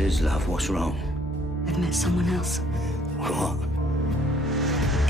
is, love? What's wrong? I've met someone else. What?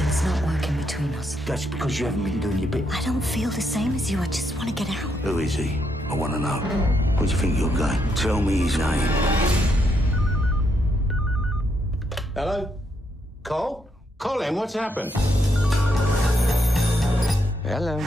It's not working between us. That's because you haven't been doing your bit. I don't feel the same as you. I just want to get out. Who is he? I want to know. Where do you think you're going? Tell me his name. Hello? Cole? Colin, what's happened? Hello.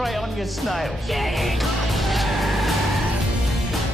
Concentrate on your snails.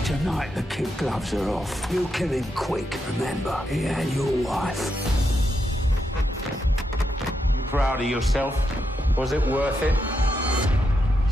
Tonight, the kid gloves are off. You kill him quick, remember? He and your wife. You proud of yourself? Was it worth it?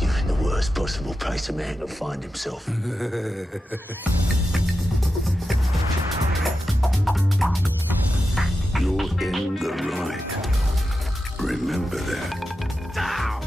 You're in the worst possible place a man can find himself.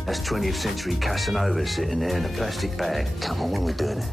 That's 20th century Casanova sitting there in a plastic bag. Come on, when we're doing it.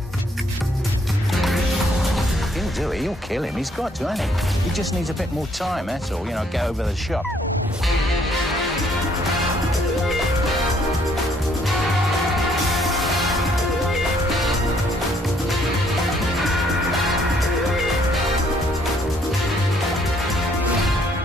He'll do it. He'll kill him. He's got to, hasn't he? He just needs a bit more time, that's all. You know, get over the shop.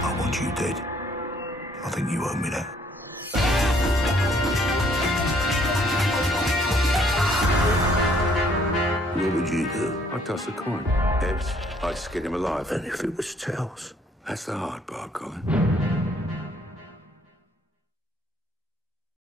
I want you dead. I think you owe me that. Would you do? I'd toss a coin. Heads, I'd skin him alive. And if it was tails? That's the hard part, Colin.